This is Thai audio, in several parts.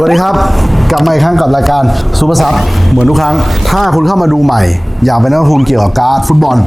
สวัสดีครับ กลับมาอีกครั้งกับรายการซูเปอร์ซับเหมือนทุกครั้ง ถ้าคุณเข้ามาดูใหม่ อยากเป็นนักลงทุนเกี่ยวกับการ์ดฟุตบอล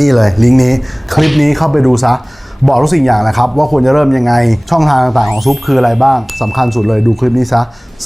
นี่เลย ลิงก์นี้คลิปนี้เข้าไปดูซะ บอกทุกสิ่งอย่างนะครับ ว่าควรจะเริ่มยังไงช่องทางต่างๆของซุปคืออะไรบ้างสำคัญสุดเลยดูคลิปนี้ซะ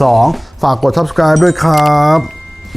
2. ฝากกด subscribe ด้วยครับ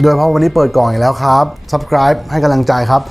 โดยเฉพาะวันนี้เปิดกล่องอีกแล้วครับ subscribe ให้กำลังใจครับ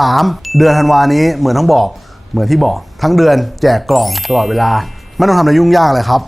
3. เดือนธันวานี้เหมือนต้องบอกเหมือนที่บอก ทั้งเดือนแจกกล่องตลอดเวลา ไม่ต้องทำอะไรยุ่งยากเลยครับ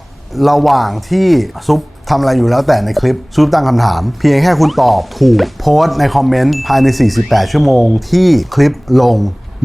ระหว่างที่ซุป ทำอะไรอยู่แล้วแต่ในคลิปซุปตั้งคำถาม เพียงแค่คุณตอบถูกโพสต์ในคอมเมนต์ภายใน 48 ชั่วโมงที่คลิปลง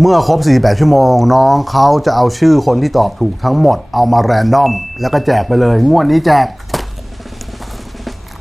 เมื่อครบ 48 ชั่วโมง น้องเขาจะเอาชื่อคนที่ตอบถูกทั้งหมดเอามาแรนดอม แล้วก็แจกไปเลย งวดนี้แจก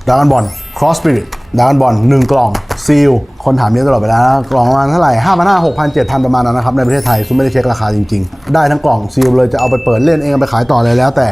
ดากันบอลครอสสปิริตดากันบอลหนึ่งกล่องซีลคนถามเยอะตลอดเวลานะกล่องประมาณเท่าไหร่ห้าพันห้าหกพันเจ็ดพันประมาณนั้นนะครับ ในประเทศไทยซุมไม่ได้เช็คราคาจริง ๆ ได้ทั้งกล่องซีลเลยจะเอาไปเปิดเล่นเองไปขายต่อเลยแล้วแต่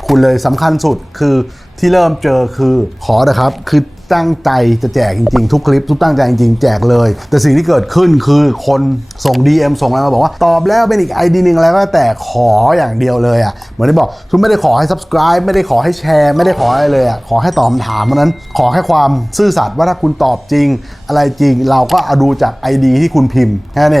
คุณเลยสำคัญสุดคือ ที่เริ่มเจอคือขอนะครับคือ ตั้งใจจะแจกจริงๆ ทุกคลิปทุกตั้งใจจริงๆ แจกเลย แต่สิ่งที่เกิดขึ้นคือคนส่ง DM ส่งอะไรมาบอกว่า ตอบแล้วเป็นอีก ID หนึ่งอะไรก็แต่ขออย่างเดียวเลยอะเหมือนที่บอกคุณไม่ได้ขอให้ subscribe ไม่ได้ขอให้แชร์ไม่ได้ขออะไรเลยอะขอให้ตอบคำถามเท่านั้นขอแค่ความซื่อสัตย์ว่าถ้าคุณตอบจริง อะไรจริงเราก็เอาดูจาก ID ที่คุณพิมพ์แค่นั้นเอ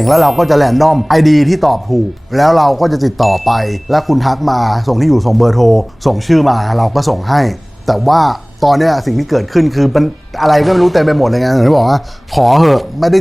งแล้วเราก็จะแรนดอม ID ที่ตอบถูก แล้วเราก็จะติดต่อไป แล้วคุณทักมาส่งที่อยู่ส่งเบอร์โทรส่งชื่อมาเราก็ส่งให้ แต่ว่า ตอนเนี้ยสิ่งที่เกิดขึ้นคือมันอะไรก็ไม่รู้เต็มไปหมดเลยไงอย่างที่บอกว่าขอเหอะไม่ได้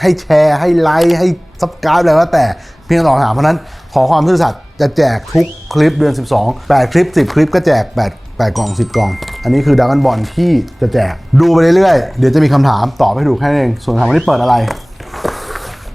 ให้แชร์ให้ไลค์ให้ซับสไครป์อะไรก็แต่เพียงตอบคำถามเพราะนั้นขอความซื่อสัตย์จะแจกทุกคลิปเดือน 12 8 คลิป 10 คลิปก็แจก 8 8กล่อง 10 กล่อง อันนี้คือดักันบอลที่จะแจกดูไปเรื่อยๆ เดี๋ยวจะมีคำถามตอบให้ถูแค่นั้นเอง ส่วนถามวันนี้เปิดอะไร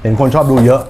เห็นคนชอบดูเยอะ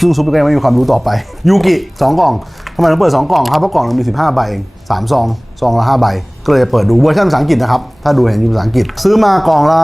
ซึ่งซุปก็ยังไม่มีความรู้ต่อไปยูกิสองกล่องทำไมถึงเปิด 2 กล่องครับเพราะกล่องหนึงมี 15 ใบเอง3ซอง ซองละ5ใบก็เลยเปิดดูเวอร์ชันภาษาอังกฤษนะครับ ถ้าดูเห็นอยู่ภาษาอังกฤษ ซื้อมากล่องละ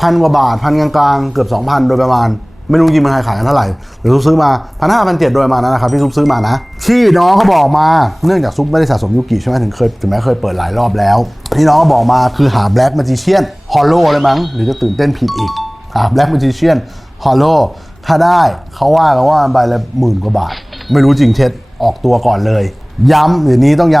พันกว่าบาทพันกลางๆเกือบ 2,000 โดยประมาณ ไม่รู้จริงมันขายกันเท่าไหร่หรือซุปซื้อมาพันห้าพันเจ็ดโดยมานั้นนะครับ ที่ซุปซื้อมานะ ที่น้องเขาบอกมาเนื่องจากซุปไม่ได้สะสมยูกิใช่ไหมถึงเคยถึงแม้เคยเปิดหลายรอบแล้ว ที่น้องเขาบอกมาคือหา Black Magician Hollow เลยมั้งหรือจะตื่นเต้นผิดอีกอ่า Black Magician Hollow ถ้าได้เขาว่ากันว่าใบละหมื่นกว่าบาท ไม่รู้จริงเท็จออกตัวก่อนเลย ย้ำเดี๋ยวนี้ต้องย้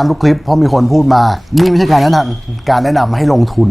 ำทุกคลิปเพราะมีคนพูดมา นี่ไม่ใช่การแนะนำการแนะนำให้ลงทุน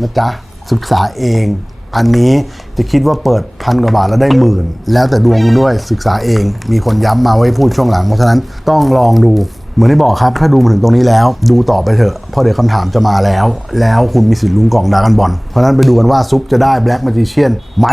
นะจ๊ะ ศึกษาเอง อันนี้จะคิดว่าเปิดพันกว่าบาทแล้วได้หมื่น แล้วแต่ดวงด้วยศึกษาเอง มีคนย้ำมาไว้พูดช่วงหลัง เพราะฉะนั้นต้องลองดูเหมือนที่บอกครับ ถ้าดูมาถึงตรงนี้แล้ว ดูต่อไปเถอะเพราะเดี๋ยวคำถามจะมาแล้ว แล้วคุณมีสิทธิ์ลุ้นกล่องดากันบอลเพราะฉะนั้นไปดูกันว่าซุปจะได้แบล็กมาจิเชียนไหม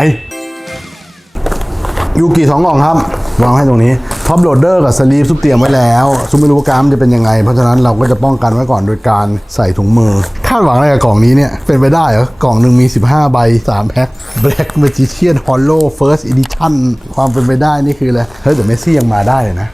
ยูกิสองกล่องครับ วางให้ตรงนี้ท็อปโหลดเดอร์กับสลีฟซุปเตรียมไว้แล้วซุปไม่รู้ว่ากามนจะเป็นยังไง เพราะฉะนั้นเราก็จะป้องกันไว้ก่อนโดยการใส่ถุงมือ คาดหวังอะไรกับกล่องนี้เนี่ย เป็นไปได้เหรอ กล่องหนึ่งมี 15 ใบ 3 แพ็ค Black Magician Hollow First Edition ความเป็นไปได้นี่คืออะไร เฮ้ยแต่เมสซี่ยังมาได้เลยนะ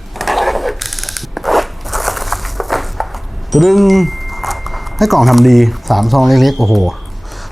ตรึงให้กล่องทำดีสามซองเล็กๆ โอ้โห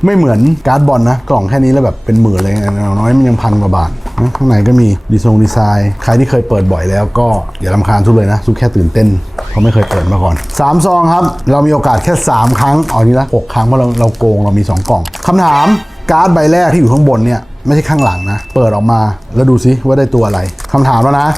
ไม่เหมือนการ์ดบอลนะ กล่องแค่นี้แล้วแบบเป็นหมื่นเลยอย่างน้อยมันยังพันกว่าบาทนะข้างในก็มีดีทรงดีไซน์ ใครที่เคยเปิดบ่อยแล้วก็อย่าลำคาญทุกเลยนะทุกแค่ตื่นเต้นเพราะไม่เคยเปิดมาก่อน3ซองครับ เรามีโอกาสแค่ 3 ครั้งเอานี้ละ6ครั้งเพราะเราเราโกงเรามี 2 กล่องคำถามการ์ดใบแรกที่อยู่ข้างบนเนี่ยไม่ใช่ข้างหลังนะ เปิดออกมาแล้วดูซิว่าได้ตัวอะไรคำถามแล้วนะ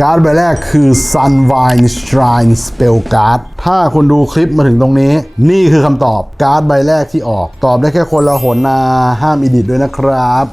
การ์ดใบแรกคือ Sunvine Shrine Spell Card ถ้าคุณดูคลิปมาถึงตรงนี้ นี่คือคำตอบการ์ดใบแรกที่ออก ตอบได้แค่คนละหนนาห้ามอีดิทด้วยนะครับ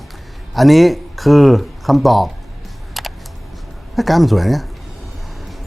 อันนี้คือคำตอบถ้าการ์ดมันสวยเนี่ย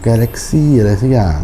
Galaxy อะไรสักอย่าง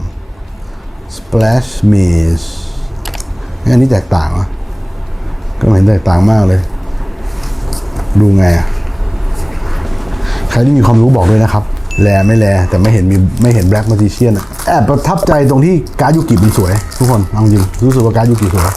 Splash Maze อันนี้แตกต่างวะก็เห็นแตกต่างมากเลย ดูไงอะใครที่มีความรู้บอกด้วยนะครับ แลไม่แลแต่ไม่เห็นมีไม่เห็นแบล็กมาจิเชียนแอบประทับใจตรงที่การ์ดยูกิมันสวย ทุกคนเอาจริงรู้สึกว่าการ์ดยูกิสวย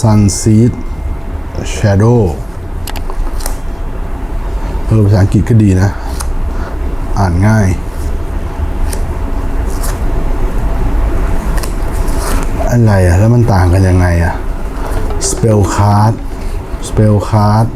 Sunseed Shadow เออภาษาอังกฤษก็ดีนะ อ่านง่ายอะไรอะแล้วมันต่างกันยังไงอะ Spell Card Spell Card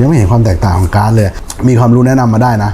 ยังไม่เห็นความแตกต่างของการ์ดเลย มีความรู้แนะนำมาได้นะ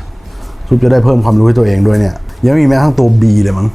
ซุปจะได้เพิ่มความรู้ให้ตัวเองด้วยเนี่ย ยังมีแม้กระทั่งตัว B เลยมั้ง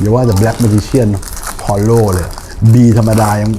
อย่าว่าแต่ Black Magician Hollow เลย B ธรรมดายัง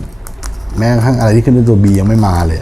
แม้กระทั่งอะไรที่ขึ้นด้วยตัว B ยังไม่มาเลย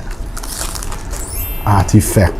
Artifact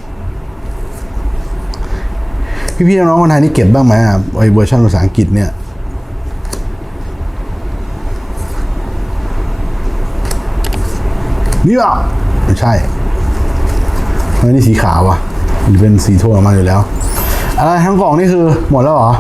พี่ๆน้องๆคนไทยนี่เก็บบ้างไหมอะไอเวอร์ชันภาษาอังกฤษเนี่ยนี่อะไม่ใช่ ทำไมนี่สีขาวอะมันเป็นสีโทนออกมาอยู่แล้วอะไรทั้งกล่องนี่คือหมดแล้วเหรอ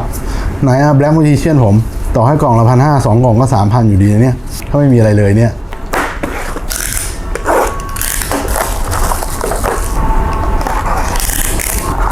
ไหนอะแบล็กมู i เชียนผม ต่อให้กล่องละพันห้าสองกล่องก็สามพันอยู่ดีนะเนี่ย ถ้าไม่มีอะไรเลยเนี่ย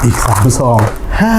อีกสามซองฮ่า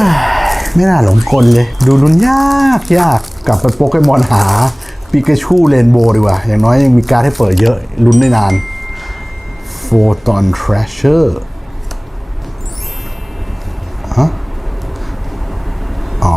ไม่น่าหลงกลเลย ดูลุ้นยากยากกลับไปโปเกมอนหาปิกาชูเรนโบว์ดีกว่า อย่างน้อยยังมีการให้เปิดเยอะลุ้นได้นานโฟตอนทรชเชอร์ ฮะอ๋อ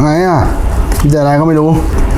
ไงอะมีแต่อะไรก็ไม่รู้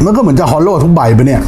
มันก็เหมือนจะฮอลโลทุกใบไปะเนี่ย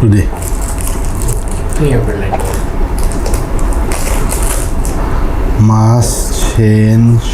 ดูดินี่เป็นอะไร Mass Change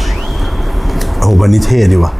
โอ้บันนี้เท่ดีว่ะ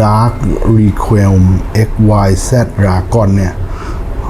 Dark Requiem X Y Z Dragon เนี่ย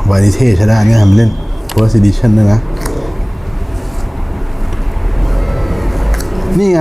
บันนี้เท่ใช่ได้เนี่ยทำเล่น First Edition ด้วยนะ นี่ไง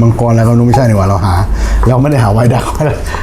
มังกรอะไรก็รู้ไม่ใช่นี่หว่าเราหา เราไม่ได้หาไวดัก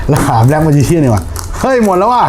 เราหาแบล็กมาจิเชียนนี่หว่า เฮ้ย หมดแล้วว่ะ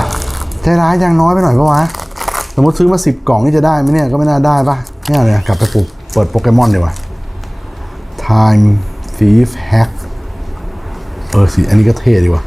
ใจร้ายจังน้อยไปหน่อยปะวะ สมมติซื้อมาสิบกล่องนี่จะได้ไหมเนี่ย ก็ไม่น่าได้ปะเนี่ยเลยกลับไปปลูกเปิดโปเกมอนดีกว่า Time Thief Hack เออสิอันนี้ก็เท่ดีว่ะ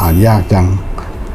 อ่านยากจัง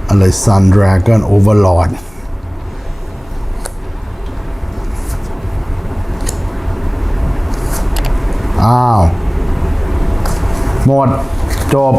อะไร Sun Dragon Overlord อ้าว หมดจบ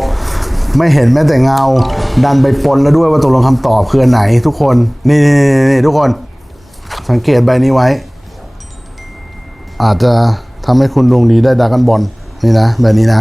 ไม่เห็นแม้แต่เงา ดันไปปนแล้วด้วยว่าตกลงคำตอบคืออันไหนทุกคนนี่นี่นี่ทุกคน สังเกตใบนี้ไว้ อาจจะทำให้คุณดวงดีได้ดากันบอลนี่นะแบบนี้นะ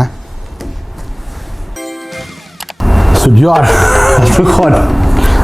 สุดยอด ทุกคน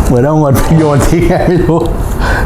เหมือนเอาเงินโยนที่ไงไม่รู้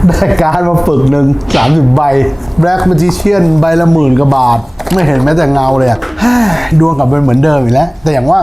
ได้การมาปึกหนึ่งสามสิบใบแร็กมาจีเชียนใบละหมื่นกว่าบาท ไม่เห็นแม้แต่เงาเลยอะดวงกลับเป็นเหมือนเดิมอีกแล้ว แต่อย่างว่า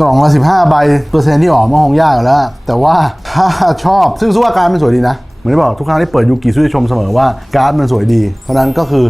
กล่องละ15 ใบเปอร์เซ็นต์ที่ออกมันคงยากแล้ว แต่ว่าถ้าชอบซึ่งสู้ว่าการดมันสวยดีนะเหมือนที่บอกทุกครั้งที่เปิดยูกิสู้จะชมเสมอว่าการ์ดมันสวยดี เพราะนั้นก็คือ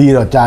ดีต่อใจ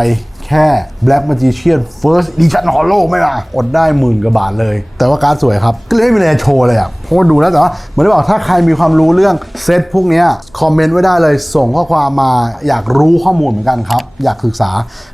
แค่ Black Magician First Edition Hollow ไม่มาอดได้หมื่นกว่าบาทเลย แต่ว่าการสวยครับ ก็เลยไม่มีอะไรโชว์เลยอะเพราะว่าดูแล้วแต่ว่าเหมือนที่บอกถ้าใครมีความรู้เรื่องเซตพวกนี้คอมเมนต์ไว้ได้เลยส่งข้อความมาอยากรู้ข้อมูลเหมือนกันครับ อยากศึกษา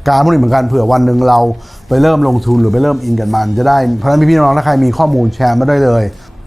การพวกนี้เหมือนกันเผื่อวันหนึ่งเราไปเริ่มลงทุนหรือไปเริ่มอินกันมัน จะได้เพราะฉะนั้นพี่ๆน้องๆถ้าใครมีข้อมูลแชร์มาได้เลย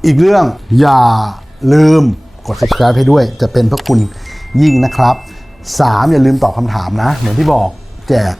อีกเรื่องอย่าลืมกด subscribe ให้ด้วยจะเป็นพระคุณยิ่งนะครับ 3 อย่าลืมตอบคำถามนะ เหมือนที่บอกแจก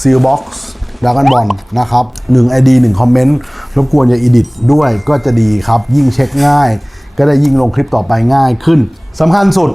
ซีลบ็อกซ์ดากันบอลนะครับ1 ID 1คอมเมนต์รบกวนอย่าอีดิทด้วยก็จะดีครับ ยิ่งเช็คง่าย ก็ได้ยิ่งลงคลิปต่อไปง่ายขึ้นสำคัญสุด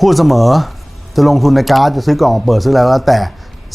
พูดเสมอ จะลงทุนในการ์ดจะซื้อกล่องเปิดซื้ออะไรก็แล้วแต่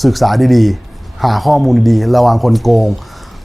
ศึกษาดีๆ หาข้อมูลดีระวังคนโกง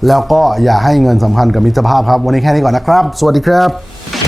แล้วก็อย่าให้เงินสำคัญกับมิตรภาพครับ วันนี้แค่นี้ก่อนนะครับ สวัสดีครับ